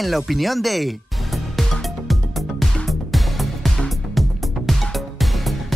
en la opinión de...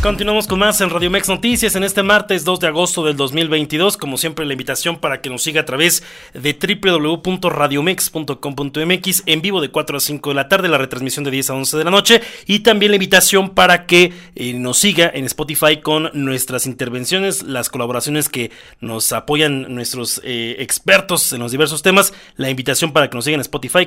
Continuamos con más en Radio Mex Noticias en este martes 2 de agosto del 2022. Como siempre, la invitación para que nos siga a través de www.radiomex.com.mx en vivo de 4 a 5 de la tarde, la retransmisión de 10 a 11 de la noche. Y también la invitación para que eh, nos siga en Spotify con nuestras intervenciones, las colaboraciones que nos apoyan nuestros eh, expertos en los diversos temas. La invitación para que nos siga en Spotify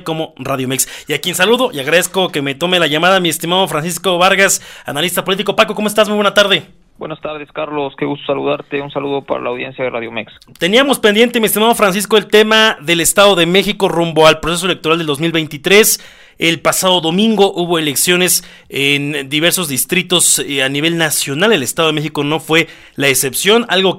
como Radio Mex. Y a quien saludo y agradezco que me tome la llamada mi estimado Francisco Vargas, analista político. Paco, ¿cómo estás? Muy buena tarde. Buenas tardes, Carlos. Qué gusto saludarte. Un saludo para la audiencia de Radio Mex. Teníamos pendiente, mi estimado Francisco, el tema del Estado de México rumbo al proceso electoral del 2023. El pasado domingo hubo elecciones en diversos distritos eh, a nivel nacional. El Estado de México no fue la excepción. Algo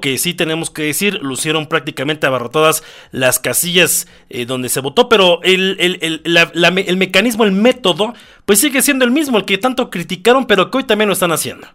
que sí tenemos que decir, lucieron prácticamente abarrotadas las casillas eh, donde se votó, pero el, el, el mecanismo, el método, pues sigue siendo el mismo, el que tanto criticaron, pero que hoy también lo están haciendo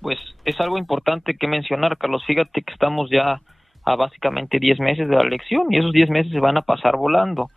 pues es algo importante que mencionar, Carlos. Fíjate que estamos ya a básicamente 10 meses de la elección y esos 10 meses se van a pasar volando.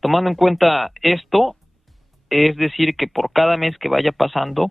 Tomando en cuenta esto, es decir, que por cada mes que vaya pasando,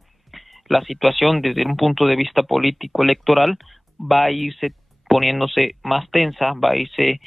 la situación desde un punto de vista político electoral va a irse poniéndose más tensa, va a irse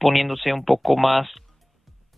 poniéndose un poco más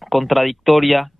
contradictoria,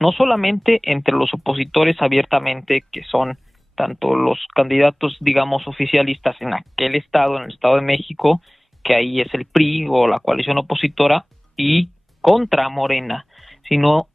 no solamente entre los opositores abiertamente que son tanto los candidatos, digamos, oficialistas en aquel estado, en el Estado de México, que ahí es el PRI o la coalición opositora, y contra Morena, sino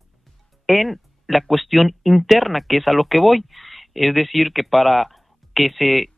en la cuestión interna, que es a lo que voy. Es decir, que para que se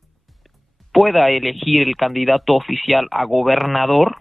pueda elegir el candidato oficial a gobernador,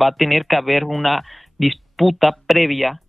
va a tener que haber una disputa previa,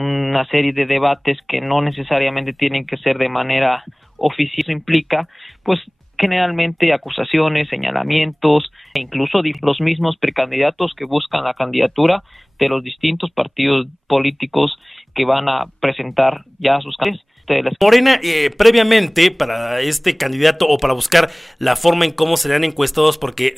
una serie de debates que no necesariamente tienen que ser de manera oficioso implica, pues generalmente acusaciones, señalamientos e incluso los mismos precandidatos que buscan la candidatura de los distintos partidos políticos que van a presentar ya sus candidatos. Morena, eh, previamente para este candidato o para buscar la forma en cómo serán encuestados, porque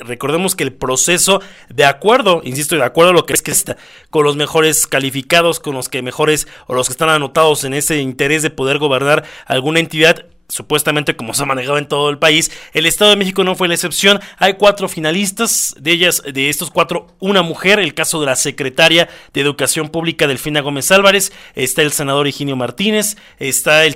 recordemos que el proceso, de acuerdo, insisto, de acuerdo a lo que es que está, con los mejores calificados, con los que mejores o los que están anotados en ese interés de poder gobernar alguna entidad, supuestamente como se ha manejado en todo el país. El Estado de México no fue la excepción. Hay cuatro finalistas, de ellas, de estos cuatro, una mujer, el caso de la secretaria de Educación Pública Delfina Gómez Álvarez, está el senador Higinio Martínez, está el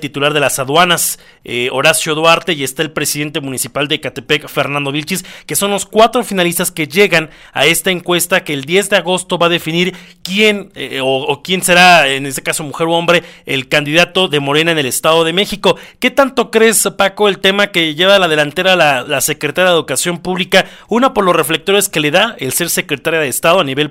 titular de las aduanas eh, Horacio Duarte y está el presidente municipal de Catepec Fernando Vilchis, que son los cuatro finalistas que llegan a esta encuesta que el 10 de agosto va a definir quién eh, o, quién será, en este caso mujer o hombre, el candidato de Morena en el Estado de México. ¿Qué tanto crees, Paco, el tema que lleva a la delantera la, la secretaria de Educación Pública? Una, por los reflectores que le da el ser secretaria de Estado a nivel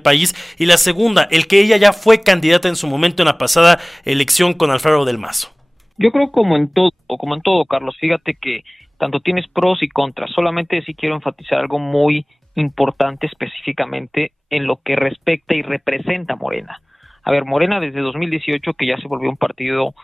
país, y la segunda, el que ella ya fue candidata en su momento en la pasada elección con Alfredo del Mazo. Yo creo como en todo, como en todo, Carlos, fíjate que tanto tienes pros y contras. Solamente sí quiero enfatizar algo muy importante específicamente en lo que respecta y representa Morena. A ver, Morena desde 2018 que ya se volvió un partido,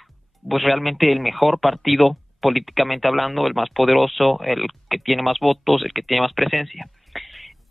pues realmente el mejor partido políticamente hablando, el más poderoso, el que tiene más votos, el que tiene más presencia.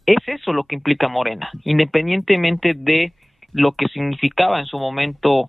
Es eso lo que implica Morena, independientemente de lo que significaba en su momento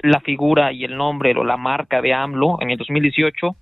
la figura y el nombre o la marca de AMLO en el 2018,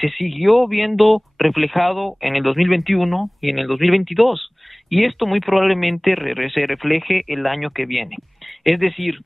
se siguió viendo reflejado en el 2021 y en el 2022. Y esto muy probablemente se refleje el año que viene. Es decir,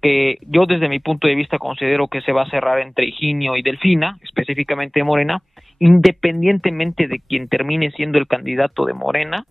que yo desde mi punto de vista considero que se va a cerrar entre Higinio y Delfina, específicamente Morena, independientemente de quien termine siendo el candidato de Morena,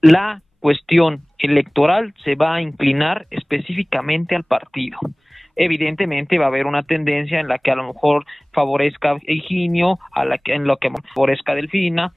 la cuestión electoral se va a inclinar específicamente al partido. Evidentemente va a haber una tendencia en la que a lo mejor favorezca Higinio, a la que en lo que favorezca Delfina,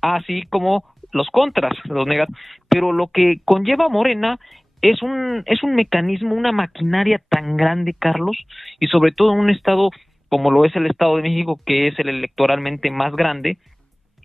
así como los contras, los negativos. Pero lo que conlleva Morena es un, es un mecanismo, una maquinaria tan grande, Carlos, y sobre todo un estado como lo es el Estado de México, que es el electoralmente más grande,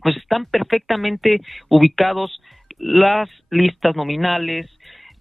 pues están perfectamente ubicados las listas nominales,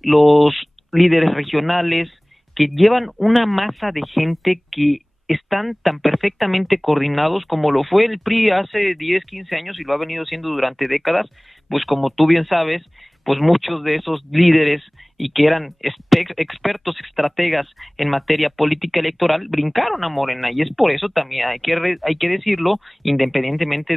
los líderes regionales, que llevan una masa de gente que están tan perfectamente coordinados como lo fue el PRI hace 10, 15 años y lo ha venido siendo durante décadas, pues como tú bien sabes, pues muchos de esos líderes y que eran expertos estrategas en materia política electoral brincaron a Morena. Y es por eso también hay que hay que decirlo independientemente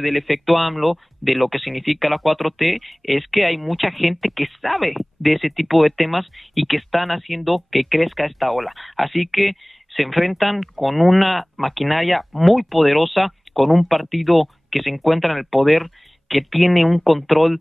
del efecto AMLO de lo que significa la 4T es que hay mucha gente que sabe de ese tipo de temas y que están haciendo que crezca esta ola. Así que se enfrentan con una maquinaria muy poderosa con un partido que se encuentra en el poder que tiene un control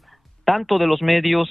tanto de los medios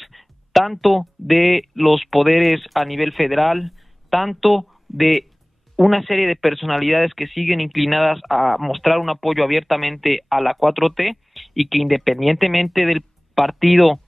tanto de los poderes a nivel federal, tanto de una serie de personalidades que siguen inclinadas a mostrar un apoyo abiertamente a la 4T y que independientemente del partido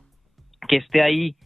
que esté ahí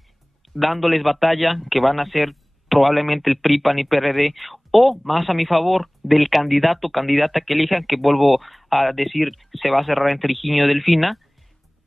dándoles batalla, que van a ser probablemente el PRI, PAN y PRD, o más a mi favor del candidato candidata que elijan, que vuelvo a decir se va a cerrar entre Higinio y Delfina,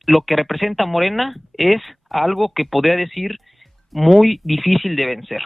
lo que representa Morena es algo que podría decir muy difícil de vencer.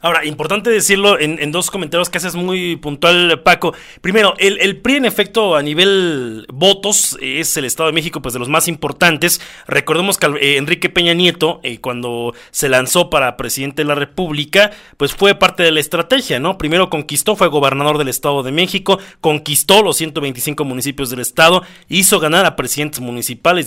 Ahora, importante decirlo en, dos comentarios que haces muy puntual, Paco. Primero, el, PRI, en efecto, a nivel votos, es el Estado de México, pues de los más importantes. Recordemos que eh, Enrique Peña Nieto, eh, cuando se lanzó para presidente de la República, pues fue parte de la estrategia, ¿no? Primero conquistó, fue gobernador del Estado de México, conquistó los 125 municipios del Estado, hizo ganar a presidentes municipales,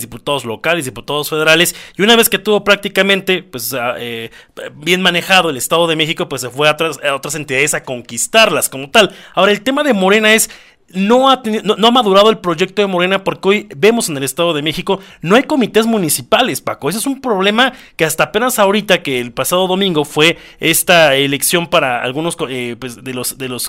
diputados locales, diputados federales, y una vez que tuvo prácticamente, pues, eh, bien manejado el Estado de México, pues se fue a otras, entidades a conquistarlas como tal. Ahora, el tema de Morena es no ha, no, ha madurado el proyecto de Morena porque hoy vemos en el Estado de México no hay comités municipales, Paco. Ese es un problema que hasta apenas ahorita, que el pasado domingo fue esta elección para algunos eh, pues, de, los, de los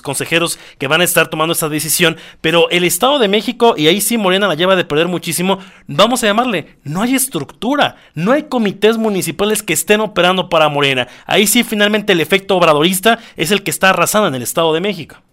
consejeros que van a estar tomando esta decisión, pero el Estado de México, y ahí sí Morena la lleva de perder muchísimo, vamos a llamarle, no hay estructura, no hay comités municipales que estén operando para Morena. Ahí sí finalmente el efecto obradorista es el que está arrasando en el Estado de México.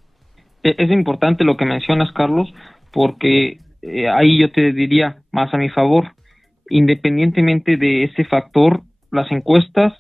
E-, es importante lo que mencionas, Carlos, porque eh, ahí yo te diría más a mi favor, independientemente de ese factor, las encuestas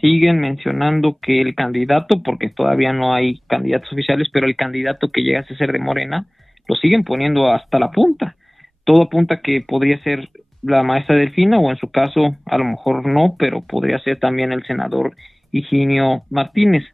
siguen mencionando que el candidato, porque todavía no hay candidatos oficiales, pero el candidato que llega a ser de Morena, lo siguen poniendo hasta la punta. Todo apunta que podría ser la maestra Delfina, o en su caso, a lo mejor no, pero podría ser también el senador Higinio Martínez.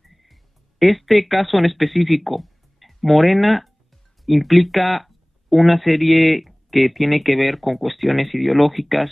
Este caso en específico, Morena implica una serie que tiene que ver con cuestiones ideológicas,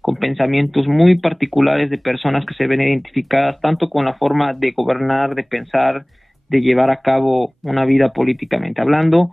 con pensamientos muy particulares de personas que se ven identificadas tanto con la forma de gobernar, de pensar, de llevar a cabo una vida políticamente hablando,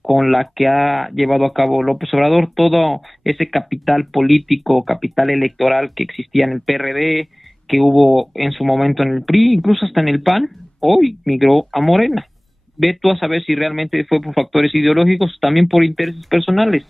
con la que ha llevado a cabo López Obrador, todo ese capital político, capital electoral que existía en el PRD, que hubo en su momento en el PRI, incluso hasta en el PAN, hoy migró a Morena ve tú a saber si realmente fue por factores ideológicos, también por intereses personales.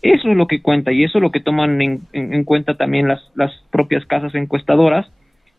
Eso es lo que cuenta y eso es lo que toman en, cuenta también las, las propias casas encuestadoras,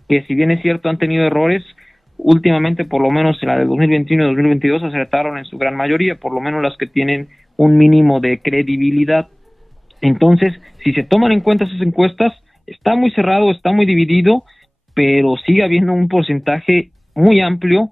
que si bien es cierto han tenido errores, últimamente por lo menos en la de 2021 y 2022 acertaron en su gran mayoría, por lo menos las que tienen un mínimo de credibilidad. Entonces, si se toman en cuenta esas encuestas, está muy cerrado, está muy dividido, pero sigue habiendo un porcentaje muy amplio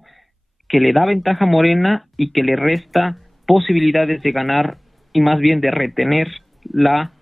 que le da ventaja a Morena y que le resta posibilidades de ganar y más bien de retener la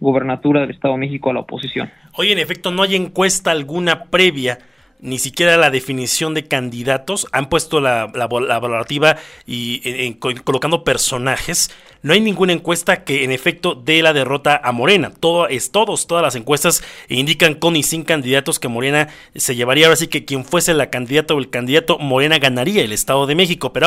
gobernatura del Estado de México a la oposición. Hoy en efecto no hay encuesta alguna previa ni siquiera la definición de candidatos, han puesto la, valorativa y colocando personajes. No hay ninguna encuesta que en efecto dé la derrota a Morena. Todo es todos, todas las encuestas indican con y sin candidatos que Morena se llevaría. Ahora sí que quien fuese la candidata o el candidato, Morena ganaría el Estado de México. Pero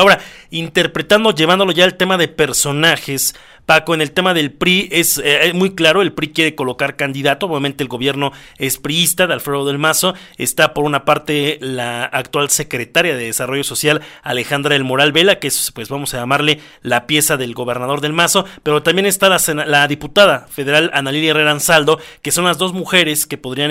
ahora, interpretando, llevándolo ya al tema de personajes, Paco, en el tema del PRI es eh, muy claro, el PRI quiere colocar candidato, obviamente el gobierno es priista de Alfredo del Mazo, está por una parte la actual secretaria de Desarrollo Social Alejandra del Moral Vela, que es pues vamos a llamarle la pieza del gobernador del Mazo, pero también está la, diputada federal Ana Lilia Herrera Ansaldo, que son las dos mujeres que podrían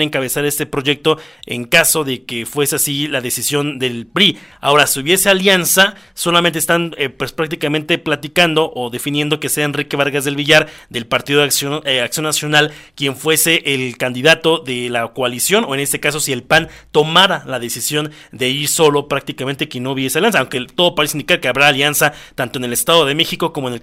encabezar este proyecto en caso de que fuese así la decisión del PRI. Ahora, si hubiese alianza, solamente están eh, pues prácticamente platicando o definiendo que sea Enrique Enrique Vargas del Villar del Partido de Acción, eh, Acción Nacional quien fuese el candidato de la coalición o en este caso si el PAN tomara la decisión de ir solo prácticamente que no hubiese alianza, aunque todo parece indicar que habrá alianza tanto en el Estado de México como en el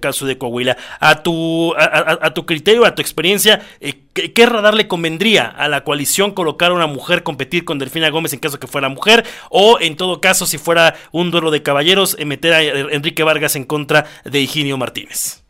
caso de Coahuila. A tu, a, tu criterio, a tu experiencia, eh, ¿qué, radar le convendría a la coalición colocar a una mujer competir con Delfina Gómez en caso que fuera mujer o en todo caso si fuera un duelo de caballeros eh, meter a Enrique Vargas en contra de Higinio Martínez?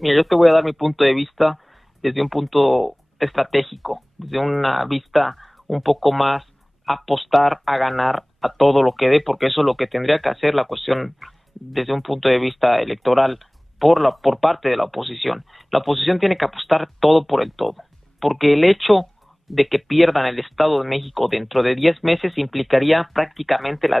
Mira, yo te voy a dar mi punto de vista desde un punto estratégico, desde una vista un poco más apostar a ganar a todo lo que dé, porque eso es lo que tendría que hacer la cuestión desde un punto de vista electoral por la por parte de la oposición. La oposición tiene que apostar todo por el todo, porque el hecho de que pierdan el Estado de México dentro de 10 meses implicaría prácticamente la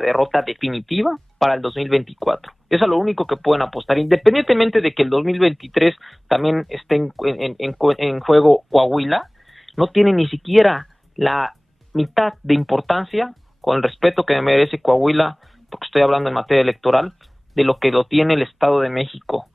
derrota definitiva para el 2024. Eso es lo único que pueden apostar, independientemente de que el 2023 también esté en, juego Coahuila, no tiene ni siquiera la mitad de importancia, con el respeto que merece Coahuila, porque estoy hablando en materia electoral, de lo que lo tiene el Estado de México.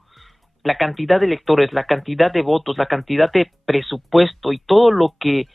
La cantidad de electores, la cantidad de votos, la cantidad de presupuesto y todo lo que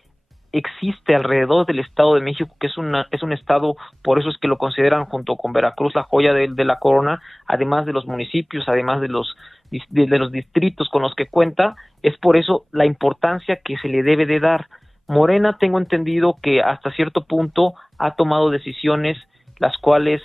existe alrededor del Estado de México, que es, una, es un estado, por eso es que lo consideran junto con Veracruz la joya de, la corona, además de los municipios, además de los, de los distritos con los que cuenta, es por eso la importancia que se le debe de dar. Morena tengo entendido que hasta cierto punto ha tomado decisiones las cuales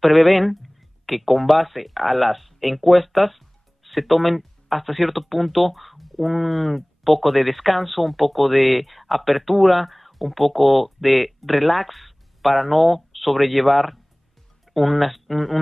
prevén que con base a las encuestas se tomen hasta cierto punto un poco de descanso, un poco de apertura, un poco de relax para no sobrellevar un,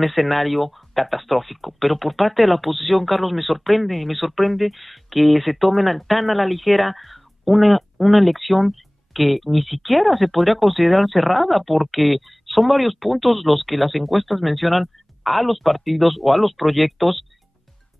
escenario catastrófico. Pero por parte de la oposición, Carlos, me sorprende, me sorprende que se tomen tan a la ligera una elección que ni siquiera se podría considerar cerrada, porque son varios puntos los que las encuestas mencionan a los partidos o a los proyectos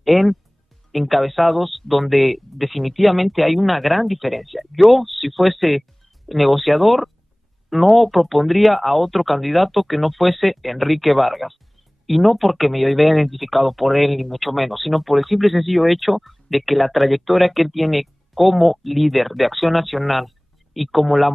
en encabezados donde definitivamente hay una gran diferencia. Yo, si fuese negociador, no propondría a otro candidato que no fuese Enrique Vargas. Y no porque me haya identificado por él, ni mucho menos, sino por el simple y sencillo hecho de que la trayectoria que él tiene como líder de Acción Nacional y como la,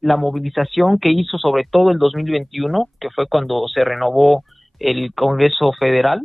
la movilización que hizo sobre todo el 2021, que fue cuando se renovó el Congreso Federal,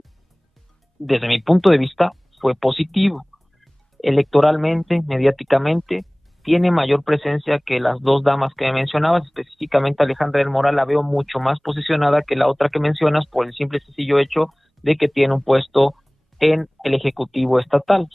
desde mi punto de vista fue positivo. Electoralmente, mediáticamente, tiene mayor presencia que las dos damas que mencionabas, específicamente Alejandra del Moral la veo mucho más posicionada que la otra que mencionas por el simple y sencillo hecho de que tiene un puesto en el Ejecutivo Estatal.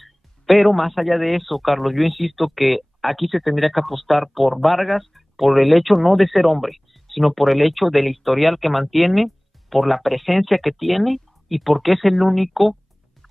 Pero más allá de eso, Carlos, yo insisto que aquí se tendría que apostar por Vargas, por el hecho no de ser hombre, sino por el hecho del historial que mantiene, por la presencia que tiene y porque es el único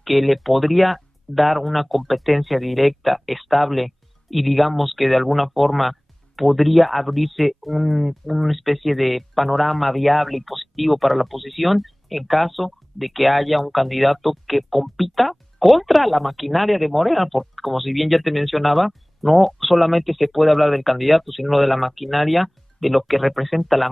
que le podría dar una competencia directa, estable y digamos que de alguna forma podría abrirse un, una especie de panorama viable y positivo para la oposición en caso de que haya un candidato que compita contra la maquinaria de Morena, porque como si bien ya te mencionaba, no solamente se puede hablar del candidato, sino de la maquinaria de lo que representa la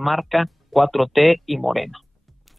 marca 4T y Morena.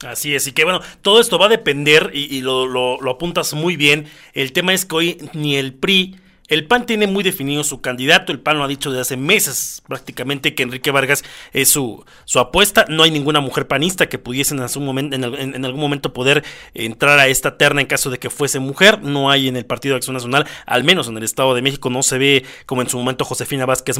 Así es, y que bueno, todo esto va a depender, y, lo, lo, lo apuntas muy bien, el tema es que hoy ni el PRI el PAN tiene muy definido su candidato, el PAN lo ha dicho desde hace meses prácticamente que Enrique Vargas es su, su apuesta, no hay ninguna mujer panista que pudiese en algún, momento, en, algún momento poder entrar a esta terna en caso de que fuese mujer, no hay en el Partido de Acción Nacional, al menos en el Estado de México no se ve como en su momento Josefina Vázquez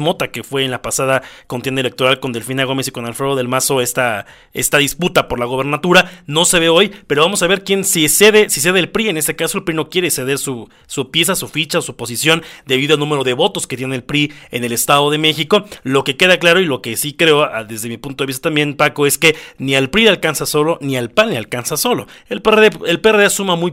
Mota, que fue en la pasada contienda electoral con Delfina Gómez y con Alfredo del Mazo esta, esta disputa por la gobernatura, no se ve hoy, pero vamos a ver quién si cede, si cede el PRI, en este caso el PRI no quiere ceder su, su pieza, su ficha, su posición, debido al número de votos que tiene el PRI en el Estado de México. Lo que queda claro y lo que sí creo ah, desde mi punto de vista también, Paco, es que ni al PRI le alcanza solo, ni al PAN le alcanza solo. El PRD, el PRD suma muy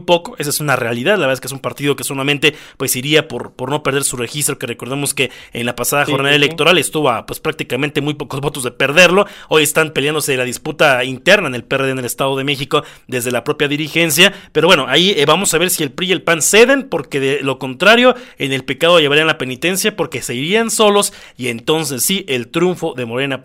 poco, esa es una realidad. La verdad es que es un partido que solamente pues iría por, por no perder su registro, que recordemos que en la pasada jornada electoral estuvo a pues prácticamente muy pocos votos de perderlo. Hoy están peleándose la disputa interna en el PRD en el Estado de México desde la propia dirigencia. Pero bueno, ahí eh, vamos a ver si el PRI y el PAN ceden, porque de lo contrario, en el el pecado llevarían la penitencia porque se irían solos y entonces sí, el triunfo de Morena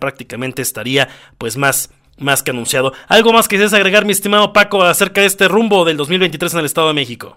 prácticamente estaría pues más más que anunciado. ¿Algo más que agregar, mi estimado Paco, acerca de este rumbo del 2023 en el Estado de México?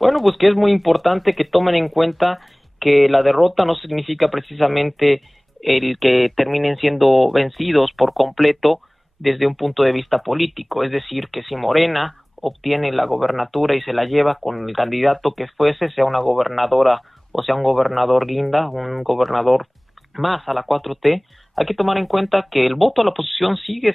Bueno, pues que es muy importante que tomen en cuenta que la derrota no significa precisamente el que terminen siendo vencidos por completo desde un punto de vista político, es decir, que si Morena obtiene la gobernatura y se la lleva con el candidato que fuese, sea una gobernadora o sea un gobernador guinda, un gobernador más a la 4T, hay que tomar en cuenta que el voto a la oposición sigue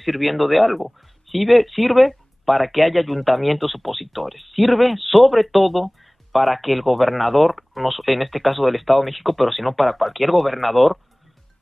sirviendo de algo, sirve, sirve para que haya ayuntamientos opositores, sirve sobre todo para que el gobernador, no, en este caso del Estado de México, pero sino para cualquier gobernador,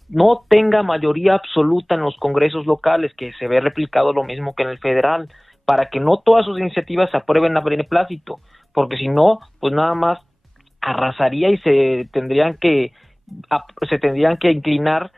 no tenga mayoría absoluta en los congresos locales, que se ve replicado lo mismo que en el federal, para que no todas sus iniciativas se aprueben a beneplácito, porque si no, pues nada más arrasaría y se tendrían que se tendrían que inclinar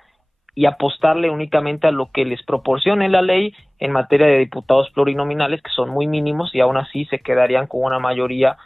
y apostarle únicamente a lo que les proporcione la ley en materia de diputados plurinominales que son muy mínimos y aún así se quedarían con una mayoría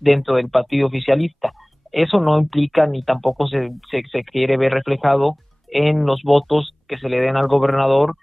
dentro del partido oficialista. Eso no implica ni tampoco se, se, quiere ver reflejado en los votos que se le den al gobernador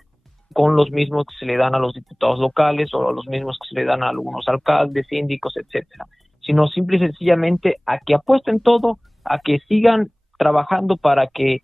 con los mismos que se le dan a los diputados locales o a los mismos que se le dan a algunos alcaldes, síndicos, etcétera, sino simple y sencillamente a que apuesten todo, a que sigan trabajando para que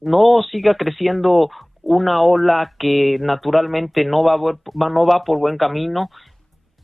no siga creciendo una ola que naturalmente no va, no va por buen camino,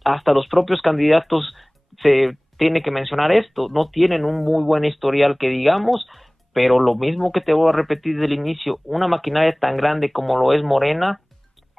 hasta los propios candidatos se tiene que mencionar esto, no tienen un muy buen historial que digamos, pero lo mismo que te voy a repetir desde el inicio, una maquinaria tan grande como lo es Morena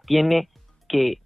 tiene que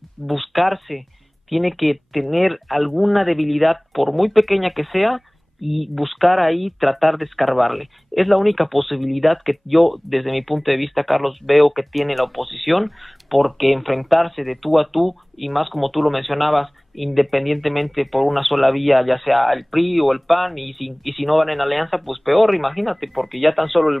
buscarse, tiene que tener alguna debilidad, por muy pequeña que sea, y buscar ahí tratar de escarbarle. Es la única posibilidad que yo, desde mi punto de vista, Carlos, veo que tiene la oposición, porque enfrentarse de tú a tú, y más como tú lo mencionabas, independientemente por una sola vía, ya sea el PRI o el PAN, y si, y si no van en alianza, pues peor, imagínate, porque ya tan solo el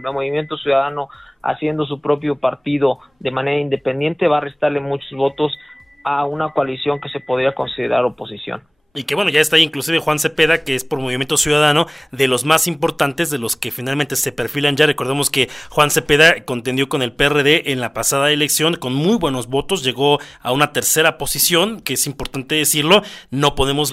movimiento ciudadano haciendo su propio partido de manera independiente va a restarle muchos votos a una coalición que se podría considerar oposición. Y que bueno, ya está ahí inclusive Juan Cepeda, que es por Movimiento Ciudadano, de los más importantes, de los que finalmente se perfilan ya. Recordemos que Juan Cepeda contendió con el PRD en la pasada elección con muy buenos votos, llegó a una tercera posición, que es importante decirlo, no podemos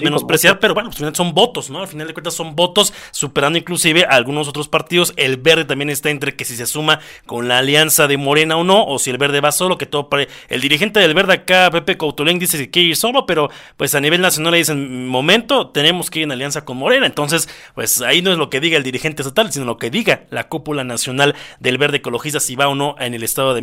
menospreciar, pero bueno, pues, son votos, ¿no? Al final de cuentas son votos, superando inclusive a algunos otros partidos. El Verde también está entre que si se suma con la alianza de Morena o no, o si el Verde va solo, que todo para... El dirigente del Verde acá, Pepe Cautolén, dice que quiere ir solo, pero pues a nivel nacional le dicen momento tenemos que ir en alianza con Morena. Entonces, pues ahí no es lo que diga el dirigente estatal, sino lo que diga la cúpula nacional del Verde Ecologista, si va o no en el Estado de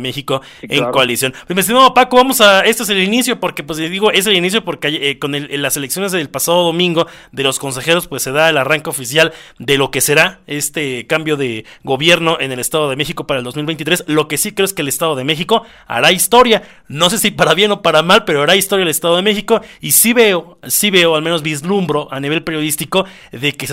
México en coalición. Pues, mi estimado Paco, vamos a. Este es el inicio, porque, pues digo, es el inicio porque eh, con las elecciones del pasado domingo de los consejeros, pues se da el arranque oficial de lo que será este cambio de gobierno en el Estado de México para el 2023. Lo que sí creo es que el Estado de México hará historia. No sé si para bien o para mal, pero hará historia el Estado de México. Y sí veo, sí veo, al menos vislumbro a nivel periodístico de que se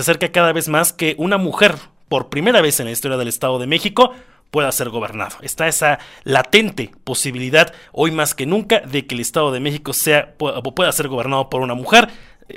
acerca cada vez más que una mujer, por primera vez en la historia del Estado de México, pueda ser gobernado. Está esa latente posibilidad, hoy más que nunca, de que el Estado de México sea, pueda ser gobernado por una mujer.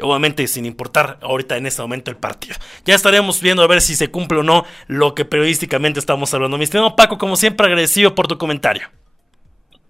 Obviamente sin importar ahorita en este momento el partido. Ya estaremos viendo a ver si se cumple o no lo que periodísticamente estamos hablando. Mi estimado Paco, como siempre agradecido por tu comentario.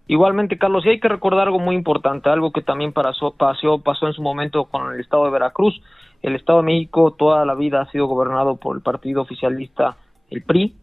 Igualmente, Carlos, y hay que recordar algo muy importante, algo que también pasó, pasó, pasó en su momento con el Estado de Veracruz. El Estado de México toda la vida ha sido gobernado por el partido oficialista, el PRI,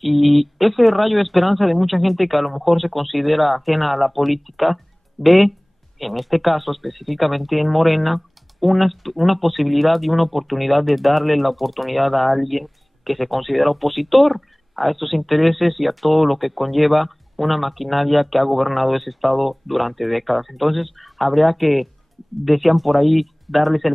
y ese rayo de esperanza de mucha gente que a lo mejor se considera ajena a la política, ve, en este caso específicamente en Morena, una, una posibilidad y una oportunidad de darle la oportunidad a alguien que se considera opositor a estos intereses y a todo lo que conlleva una maquinaria que ha gobernado ese estado durante décadas. Entonces, habría que, decían por ahí, darles el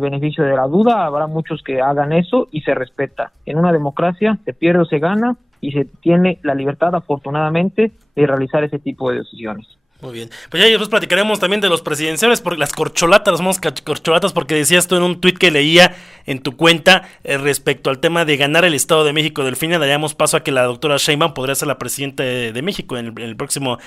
beneficio de la duda, habrá muchos que hagan eso y se respeta. En una democracia se pierde o se gana y se tiene la libertad, afortunadamente, de realizar ese tipo de decisiones. Muy bien. Pues ya después platicaremos también de los presidenciales, porque las corcholatas, las corcholatas, porque decías tú en un tuit que leía en tu cuenta eh, respecto al tema de ganar el Estado de México. Del fin, daríamos paso a que la doctora Sheinbaum podría ser la presidenta de, México en el, próximo,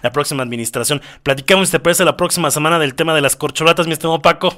la próxima administración. Platicamos, ¿te parece la próxima semana del tema de las corcholatas, mi estimado Paco?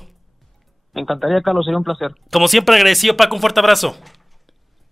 Me encantaría, Carlos, sería un placer. Como siempre, agradecido, Paco, un fuerte abrazo.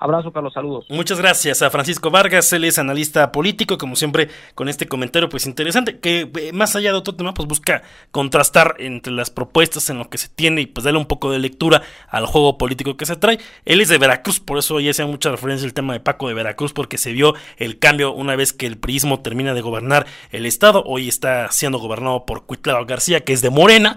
Abrazo, Carlos, saludos. Muchas gracias a Francisco Vargas, él es analista político, como siempre, con este comentario pues interesante, que eh, más allá de otro tema, pues busca contrastar entre las propuestas en lo que se tiene y pues darle un poco de lectura al juego político que se trae. Él es de Veracruz, por eso ya hacía mucha referencia el tema de Paco de Veracruz, porque se vio el cambio una vez que el prismo termina de gobernar el estado, hoy está siendo gobernado por Cuitlao García, que es de Morena,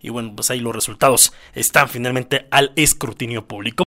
y bueno, pues ahí los resultados están finalmente al escrutinio público.